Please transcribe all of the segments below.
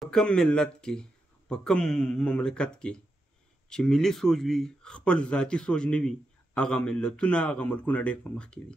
په کوم ملت کې په کوم مملکت کې چې ملي سوچ وي خپل ذاتي سوچ نه وي هغه ملتونه هغه ملکونه ډېر په مخ کې وي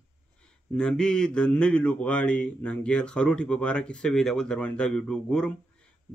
نبی د نوي لوبغاړي ننګیال خروټي په باره کې څه ویل اول در باندې دا ویډیو ګورم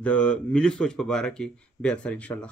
د ملي سوچ په باره کې بیا سره انشاءالله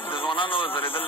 د ځوانانو ځلیدل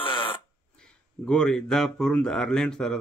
ګوري دا پرون د ارلند سره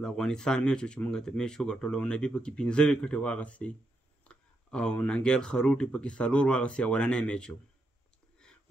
د افغانستان میچ چې موږ ته میچ وګټلو او نبی پکې 15 وکټ واغستې او ننګیل خروټي پکې څلور واغستې اولنې میچ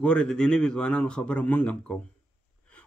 ګوري د دې نوي ځوانانو خبره موږ هم کوو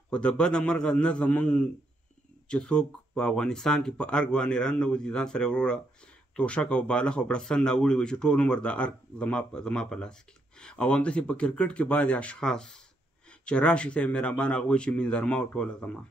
خو د بد مرغه نه زمونږ چې څوک په افغانستان کې په ارګ باندې رانه وځي ځان سره وروړه توشک او بالښ او برسن راوړي وي چې ټول عمر د ارګ زما په لاس کې او همداسې په کرکټ کې بعضې اشخاص چې راشي صاحب مهربان هغه وایي چې منظرما او ټوله زما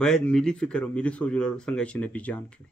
باید ملي فکر او ملي سوچ ولرو څنګه چې نبي جان کړي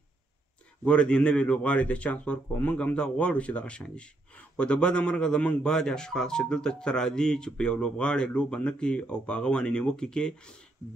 ګوره دې نوې لوبغاړي ته چانس ورکړو موږ همدا غواړو چې دغه شان شي خو د بده مرغه زمونږ بعد اشخاص چې دلته ته راځي چې په یو لوبغاړی لوبه نه کوي او په هغه باندې نیوکې کوي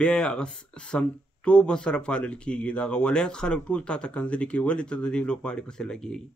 بیا هغه سمتوبه سره پالل کېږي د هغه ولایت خلک ټول تا ته کنځلې کوي ولې ته د دې لوبغاړي پسې لګېږي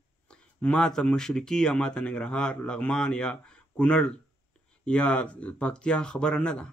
ما ته مشرقي یا ما ته ننګرهار لغمان یا کونړ یا پکتیا خبره نه ده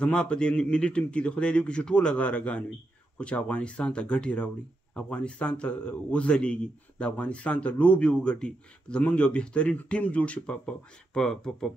زما په دې ملي ټیم کې د خدای دی چې ټول زارګان وي خو چې افغانستان ته ګټي راوړي افغانستان ته وځلېږي د افغانستان ته لوبي وګټي زمونږ یو بهترین ټیم جوړ شي په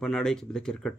په نړۍ کې د کرکټ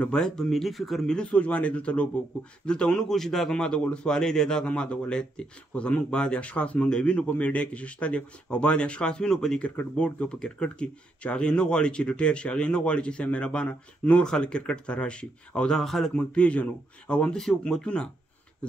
نو باید په ملي فکر ملي سوچ باندې دلته لوبه وکړو دلته ونه ګورو چې دا زما د ولسوالۍ دی دا زما د ولایت دی خو زموږ بعضې اشخاص موږ وینو په میډیا کې شته دی او بعضې اشخاص وینو په دې کرکټ بورډ کې او په کرکټ کې چې هغې نه غواړي چې ریټایر شي هغې نه غواړي چې صاحب مهربانه نور خلک کرکټ ته راشي او دغه خلک موږ پیژنو او همداسې حکومتونه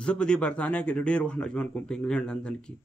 زه په دې برتانیا کې د ډېر وخت نه ژوند کوم په انګلینډ لندن کې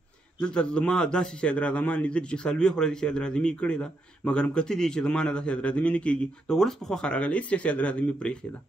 دلته زما داسې سید راعظمان لیدل چې څلوېښت ورځې سید راعظمي کړې ده مګر هم کتلي چې زما نه دا سید راعظمي نه کېږي د ولس په خوښه راغلی هېڅ سید راعظمي پرېښې ده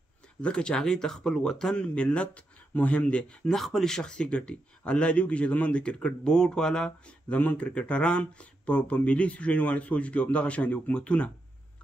ځکه چې هغه ته خپل وطن ملت مهم دی نه خپل شخصي ګټي الله دې وکړي چې زمونږ د کرکټ بورډ والا زمونږ کرکټران په په ملي سوچونو باندې سوچ کې همدغه شان دي حکومتونه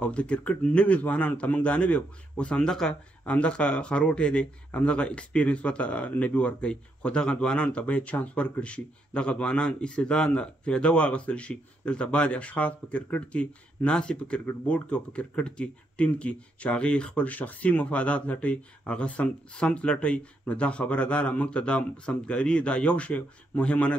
او د کرکټ نوي ځوانانو ته موږ دا نه ویو اوس همدغه همدغه خروټی دی همدغه ایکسپیرینس ورته نبي ورکوي خو دغه ځوانانو ته باید چانس ورکړ شي دغه ځوانان استعداد نه فایده واغستل شي دلته بعضې اشخاص په کرکټ کې ناسې په کرکټ بورډ کې او په کرکټ کې ټیم کې چې هغه خپل شخصي مفادات لټي هغه سم سمت لټي نو دا خبره دا را موږ ته دا سمتګاری دا یو شی مهمه نه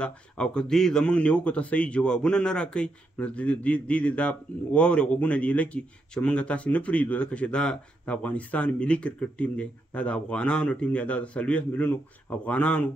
ده او که دې زمونږ نیوکو ته صحیح جوابونه نه راکوي نو دې دې دا واورې غوږونه دې لکي چې موږ تاسو نه پریږدو ځکه چې دا د افغانستان ملي کرکټ ټیم دی دا د افغانانو ټیم دی دا د څلوېښت میلیونو افغانانو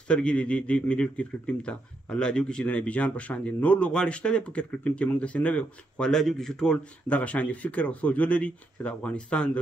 سترګې دي د ملي کرکټ ټیم ته الله دې وکړي چې د نبی جان په شان دي نور لوبغاړي شته دی په کرکټ ټیم کې موږ داسې نه وي خو الله دې وکړي چې ټول دغه شان فکر او سوچ ولري چې د افغانستان د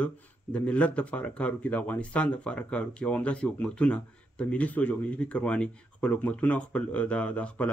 د ملت د فاره کارو کې د افغانستان د فاره کارو کې او همداسې حکومتونه په ملي سوچ او ملي فکر باندې خپل حکومتونه خپل د خپل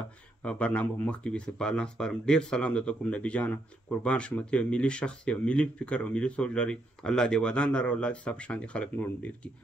برنامه مخ کې وسه په الله سپارم ډیر سلام درته کوم نبی جان قربان شم ته ملي شخص یو ملي فکر او ملي سوچ لري الله دې ودان لره او الله دې صاحب شان دي خلک نور ډیر کی